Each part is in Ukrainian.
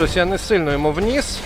Щось я не сильно йому вніс.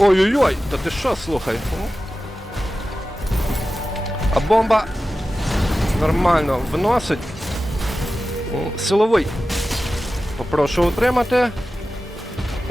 Ой-ой-ой, та ти що, слухай. А бомба нормально вносить. Силовий. Попрошу утримати.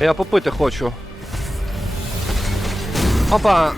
Я попити хочу. Опа!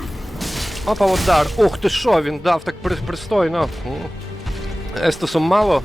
Опа, удар. Ух ти що, він дав так при- пристойно. М. Мало.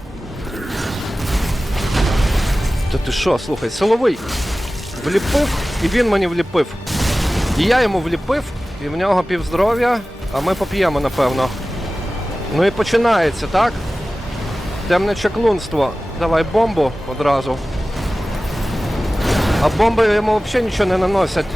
Та ти що, слухай, силовий. Вліпив, і він мені вліпив. І я йому вліпив, і в нього півздоров'я, а ми поп'ємо, напевно. Ну і починається, так? Темне чаклунство. Давай бомбу одразу. А бомби йому взагалі нічого не наносять.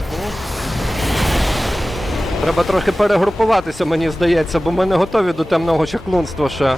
Треба трохи перегрупуватися, мені здається, бо ми не готові до темного чаклунства ще.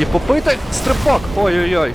І попити стрибок. Ой-ой-ой.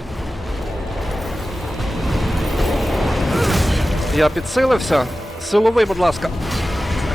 Я підсилився. Силовий, будь ласка.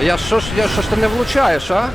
Я що ж, я що ж ти не влучаєш, а?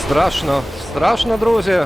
Страшно, страшно, друзі.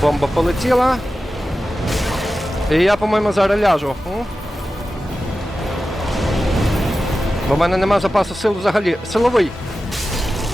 Бомба полетіла. І я, по-моєму, зараз ляжу. Бо в мене нема запасу сил взагалі. Силовий.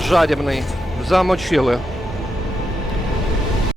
Жадібний. Замочили.